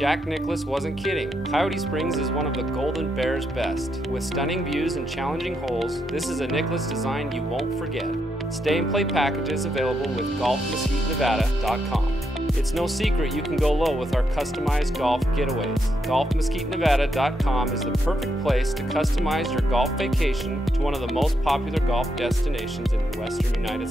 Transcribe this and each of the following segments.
Jack Nicklaus wasn't kidding. Coyote Springs is one of the Golden Bear's best. With stunning views and challenging holes, this is a Nicklaus design you won't forget. Stay and play packages available with golfmesquitenevada.com. It's no secret you can go low with our customized golf getaways. GolfMesquiteNevada.com is the perfect place to customize your golf vacation to one of the most popular golf destinations in the western United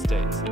States.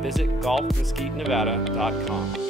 Visit GolfMesquiteNevada.com.